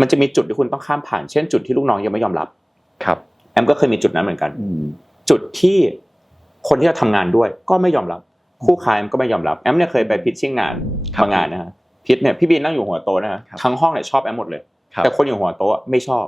มันจะมีจุดที่คุณต้องข้ามผ่าน เช่นจุดที่ลูกน้องยังไม่ยอมรับ ครับ แอมก็เคยมีจุดนั้นเหมือนกันอืมจุดที่คนที่เราทำงานด้วย ก็ไม่ยอมรับ คู่ค้าแอมก็ไม่ยอมรับแอมเนี่ยเคยไปพิชชิ่งงานครับบางงานนะฮะพิชเนี่ยพี่บีนนั่งอยู่หัวโต๊ะนะฮะครับทั้งห้องเนี่ยชอบแอมหมดเลยครับแต่คนอยู่หัวโต๊ะไม่ชอบ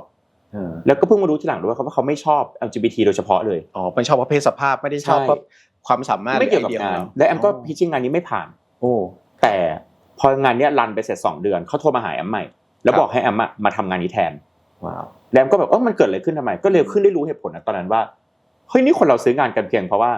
เออแล้วก็เพิ่งมารู้ทีหลังด้วยครับว่าเขาไม่ชอบ LGBT โดยเฉพาะเลยอ๋อไม่ชอบประเภทสภาพไม่ได้ชอบใช่ว่าความสามารถไม่เกี่ยวกับหรืงานไอเดียขอเรและแอมก็อ๋อพิชชิ่งงานนี้ไม่ผ่าน โอ้แต่พองานเนี้ยรันไปเสร็จสองเดือนเขาโทรมาหาแอมใหม่ แล้วครับบอกให้แอมอะมาทำงานนี้แทนว้าวแล้วแอมก็แบบเออมันเกิดอะไรขึ้นทำไม ก็เร็วขึ้นได้รู้เหตุผลนะตอนนั้นว่าเฮ้ยนี่คนเราซื้องานกันเพียงเพราะว่า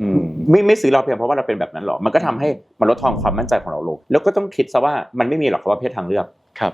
อืมไม่ไม่ซื้อเราเพียงเพราะว่าเราเป็นแบบนั้นหรอ มันก็ทำให้มันลดทอนความมั่นใจของเราลง แล้วก็ต้องคิดซะว่ามันไม่มีหรอกคำว่าเพศทางเลือก ครับ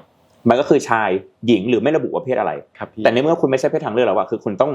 มันก็คือชายหญิงหรือไม่ระบุว่าเพศอะไรครับพี่แต่ในเมื่อคุณไม่ใช่เพศทางเลือกแล้วอะคือคุณต้อง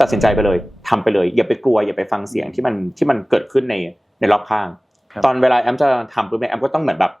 ตัดสินใจไปเลยทำไปเลย อย่าไปกลัว อย่าไปฟังเสียงที่มันที่มันเกิดขึ้นในในรอบข้างครับตอนเวลาแอมจะทำปุ๊บเนี่ยแอมก็ต้องเหมือนแบบ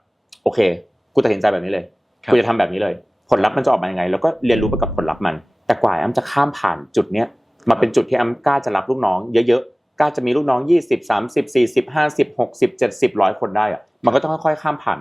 โอเค กูตัดสินใจแบบนี้เลยครับ กูจะทำแบบนี้เลย ผลลัพธ์มันจะออกมายังไง แล้วก็เรียนรู้ไปกับผลลัพธ์มัน แต่กว่าแอมจะข้ามผ่านจุดเนี้ยมาเป็นจุดที่แอมกล้าจะรับลูกน้องเยอะๆกล้าจะมีลูกน้อง 20 30 40 50 60 70ร้อยคนได้อะมันก็ต้องค่อยๆข้ามผ่าน